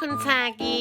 คุณชากี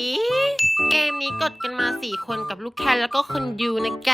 เกมนี้กดกันมาสี่คนกับลูกแคนแล้วก็คุณยูนะแก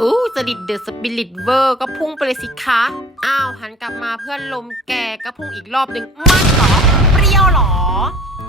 อู้สดิดเดอะสปิริตเวอร์ก็พุ่งไปเลยสิคะ อ้าวหันกลับมาเพื่อนลมแกก็พุ่งอีกรอบหนึ่งมันเหรอ เปรี้ยวเหรอ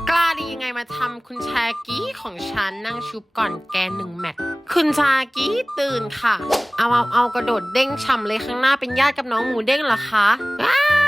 กล้าดียังไงมาทำคุณชากีของฉันนั่งชุบก่อนแกหนึ่งแมตช์คุณชากีตื่นค่ะ เอาเอาเอากระโดดเด้งฉ่ำเลยข้างหน้าเป็นญาติกับน้องหมูเด้งเหรอคะอ้า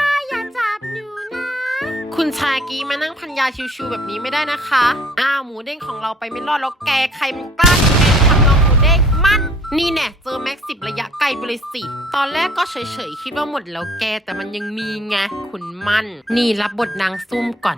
คุณชากีมานั่งพันยาชิวๆแบบนี้ไม่ได้นะคะ อ้าวหมูเด้งของเราไปไม่รอดแล้วแกใครมันกล้าแกทำน้องหมูเด้งมั่นนี่แน่เจอแม็กสิบระยะไกลไปเลยสิ ตอนแรกก็เฉยๆ คิดว่าหมดแล้วแกแต่มันยังมีไงคุณมั่น นี่รับบทนางซุ่มก่อน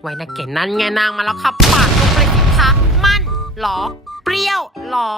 ไว้นะแกนั่นไงนางมาแล้วครับปาดลงไปสิคะมั่นหรอ เปรี้ยวหรอ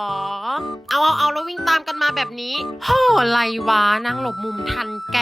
เอาเอาเอาแล้ววิ่งตามกันมาแบบนี้โหไรวะนางหลบมุมทันแก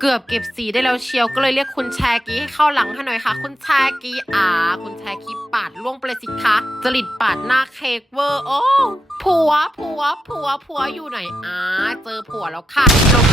เกือบเก็บสีได้แล้วเชียวก็เลยเรียกคุณแชกี้ให้เข้าหลังให้หน่อยค่ะ คุณแชกี้อ่า คุณแชกี้ปาดล่วงไปเลยสิคะจริตปาดหน้าเค้กเวอร์โอ้ผัวผัวผัวผัวอยู่ไหนอ่าเจอผัวแล้วค่ะลง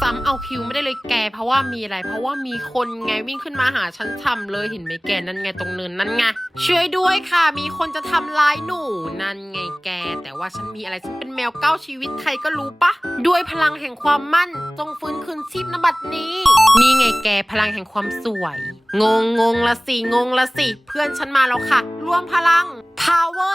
ซ้ำเอาคิวไม่ได้เลยแก เพราะว่ามีอะไร เพราะว่ามีคนไงวิ่งขึ้นมาหาฉันช่ำเลยเห็นไหมแกนั่นไงตรงเนินนั่นไงช่วยด้วยค่ะ มีคนจะทำร้ายหนูนั่นไงแก แต่ว่าฉันมีอะไรฉันเป็นแมวเก้าชีวิตใครก็รู้ปะด้วยพลังแห่งความมั่นจงฟื้นคืนชีพนบัดนี้นี่ไงแกพลังแห่งความสวย งงงงละสิงงละสิเพื่อนฉันมาแล้วค่ะ รวมพลัง Power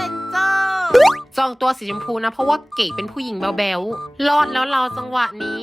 Ranger จองตัวสีชมพูนะ เพราะว่าเก๋เป็นผู้หญิงแบวๆรอดแล้วเราจังหวะนี้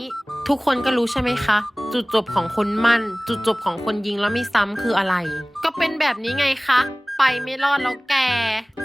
ทุกคนก็รู้ใช่ไหมคะ จุดจบของคนมั่น จุดจบของคนยิงแล้วไม่ซ้ำคืออะไร ก็เป็นแบบนี้ไงคะ ไปไม่รอดแล้วแก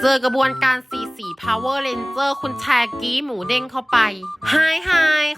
เจอกระบวนการสีสี Power Ranger คุณแชกี้หมูเด้งเข้าไปไฮไฮ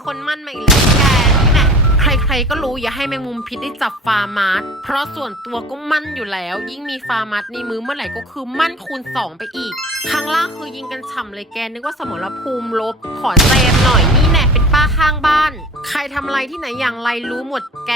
คนมั่นมาอีกแล้วแกนี่แหละ ใครๆก็รู้อย่าให้แมงมุมพิษได้จับฟาร์มาร์ทเพราะส่วนตัวก็มั่นอยู่แล้ว ยิ่งมีฟาร์มาร์ทในมือเมื่อไหร่ก็คือมั่นคูณ 2 ไปอีก ข้างล่างคือยิงกันฉ่ำเลยแกนึกว่าสมรภูมิลบขอแซมหน่อยนี่แน่เป็นป้าข้างบ้าน ใครทำอะไรที่ไหนอย่างไรรู้หมดแก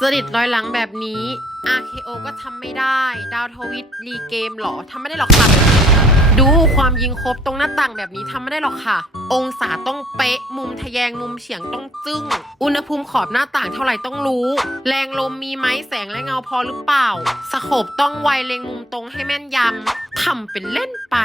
จริตรอยหลังแบบนี้ RKO ก็ทำไม่ได้ ดาวทวิตรีเกมหรอทำไม่ได้หรอกค่ะ ความยิงครบตรงหน้าต่างแบบนี้ทำไม่ได้หรอกค่ะ องศาต้องเป๊ะ มุมทะแยงมุมเฉียงต้องจึ้ง อุณหภูมิขอบหน้าต่างเท่าไหร่ต้องรู้ แรงลมมีไหมแสงและเงาพอหรือเปล่า สโคบต้องไวเล็งมุมตรงให้แม่นยำทำเป็นเล่นไป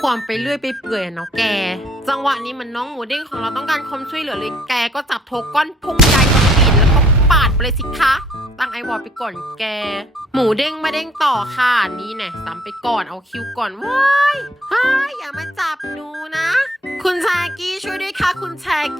ความไปเรื่อยไปเปื่อยเนาะแก จังหวะนี้มันน้องหมูเด้งของเราต้องการความช่วยเหลือเลยแกก็จับโทก้อนพุ่งใหญ่กับปีนแล้วก็ปาดไปเลยสิคะตั้งไอวอลไปก่อนแก หมูเด้งมาเด้งต่อค่ะ นี่แน่ซ้ำไปก่อนเอาคิวก่อนว้าย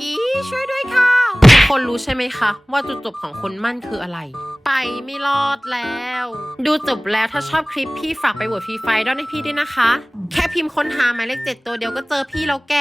กี้ช่วยด้วยค่ะ ทุกคนรู้ใช่ไหมคะ ว่าจุดจบของคนมั่นคืออะไร ไปไม่รอดแล้ว ดูจบแล้วถ้าชอบคลิปพี่ฝากไปโหวตฟรีไฟด้อนให้พี่ด้วยนะคะ แค่พิมพ์ค้นหาหมายเลขเจ็ดตัวเดียวก็เจอพี่แล้วแก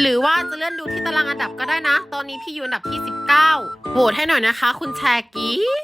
หรือว่าจะเลื่อนดูที่ตารางอันดับก็ได้นะ ตอนนี้พี่อยู่อันดับที่ 19โหวตให้หน่อยนะคะ คุณแชกี้